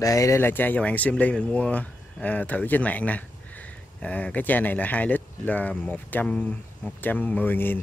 đây đây là chai dầu ăn simly mình mua à, thử trên mạng nè. À, cái chai này là 2 lít là 100 110 nghìn.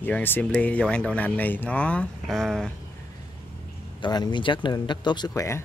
Dầu ăn simly dầu ăn đậu nành này nó à, đậu nành nguyên chất nên rất tốt sức khỏe.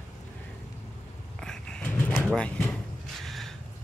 Quay.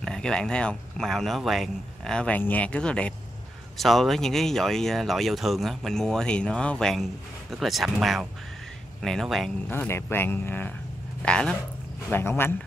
Nè các bạn thấy không? Màu nó vàng à, vàng nhạt rất là đẹp. So với những cái loại à, loại dầu thường á mình mua thì nó vàng rất là sậm màu. Này nó vàng rất là đẹp vàng à, đã lắm. Vàng óng ánh.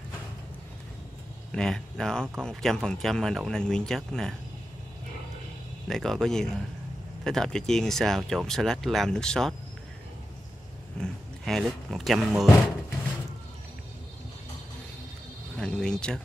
Nè đó có 100% đậu nành nguyên chất nè. Để coi có gì thích hợp cho chiên xào trộn salad làm nước sốt. Ừ, 2 lít 110 nành nguyên chất.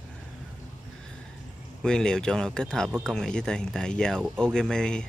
Nguyên liệu chọn lựa kết hợp với công nghệ chế tạo hiện tại dầu Ogeme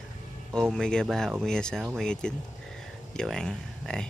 Omega 3 Omega 6 Omega 9 dầu ăn đây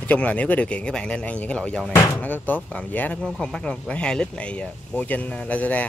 nói chung là nếu có điều kiện các bạn nên ăn những cái loại dầu này nó rất tốt và giá nó cũng không mắc đâu. Với hai lít này à, mua trên à, Lazada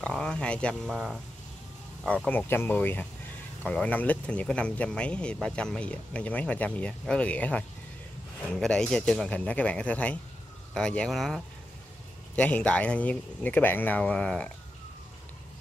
có 200 à, ờ, có 110 hả? Còn loại 5 lít thì chỉ có 500 mấy hay 300 hay gì 500 mấy 300 gì đó. rất là rẻ thôi. Mình có để trên màn hình đó các bạn có thể thấy. À, giá của nó giá hiện tại như, như các bạn nào à,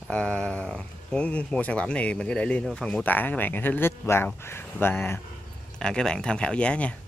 à, muốn mua sản phẩm này mình có để link ở phần mô tả các bạn. Có thể click vào và à, các bạn tham khảo giá nha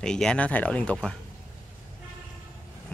thì giá nó thay đổi liên tục à.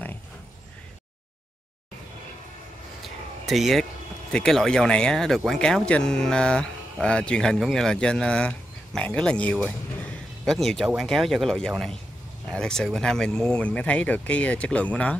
Này. thì ờ, thì cái loại dầu này á, được quảng cáo trên uh, uh, truyền hình cũng như là trên uh, mạng rất là nhiều rồi. Rất nhiều chỗ quảng cáo cho cái loại dầu này. À, thật sự mình tham mình mua mình mới thấy được cái chất lượng của nó.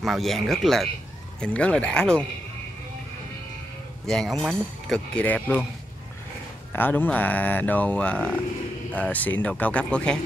Màu vàng rất là nhìn rất là đã luôn. Vàng ống ánh cực kỳ đẹp luôn. Đó đúng là đồ uh, uh, xịn đồ cao cấp có khác.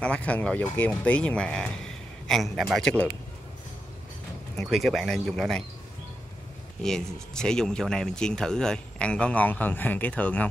Nó mắc hơn loại dầu kia một tí nhưng mà ăn đảm bảo chất lượng. Mình khuyên các bạn nên dùng loại này. Vậy sẽ dùng chỗ này mình chiên thử thôi ăn có ngon hơn cái thường không?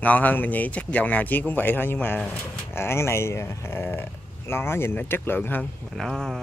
Ngon hơn mình nghĩ chắc dầu nào chiên cũng vậy thôi nhưng mà à, ăn cái này à, à nó nhìn nó chất lượng hơn mà nó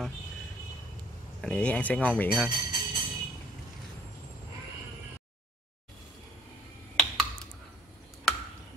mình nghĩ ăn sẽ ngon miệng hơn.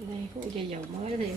Đây có chai dầu mới thêm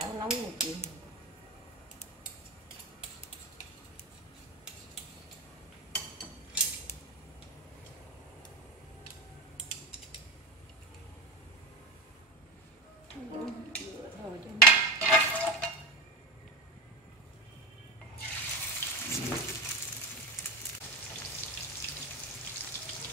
chảo nóng một chuyện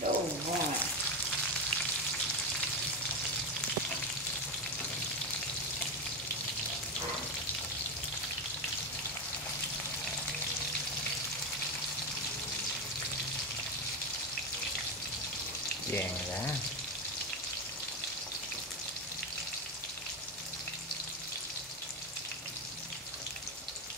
đồ hoa vàng rồi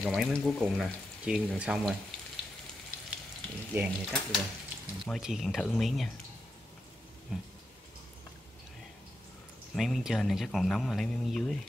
đã còn mấy miếng cuối cùng nè chiên gần xong rồi. Vàng thì cắt được rồi. Mới chiên thử miếng nha. Ừ. mấy miếng trên này chắc còn nóng mà lấy mấy miếng dưới. Đi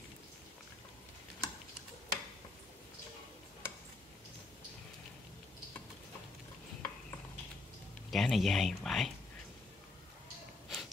cá này dài vãi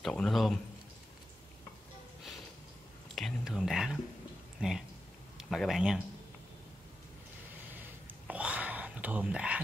trộn nó thơm. Cá nướng thơm đã lắm. Nè mời các bạn nha. nó thơm đã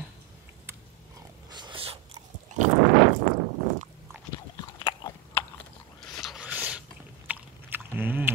uhm.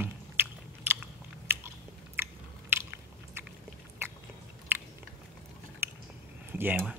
vàng quá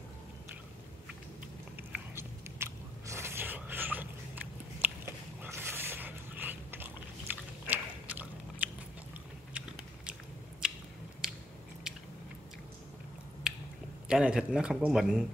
cái này thịt nó không có mịn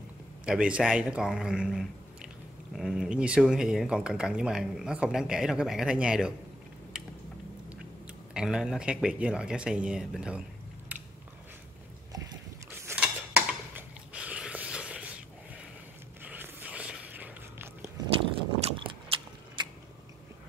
tại vì xay nó còn ừm, giống như xương thì nó còn cần cần nhưng mà nó không đáng kể đâu các bạn có thể nhai được. Ăn nó nó khác biệt với loại cá xay bình thường.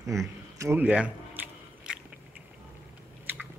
Ừ, uống gì ăn.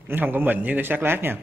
Nó không có mịn như cái xác lát nha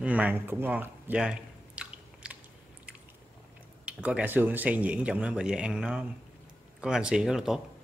mà cũng ngon, dai. Có cả xương xay nhuyễn trong đó và dễ ăn nó có canxi rất là tốt.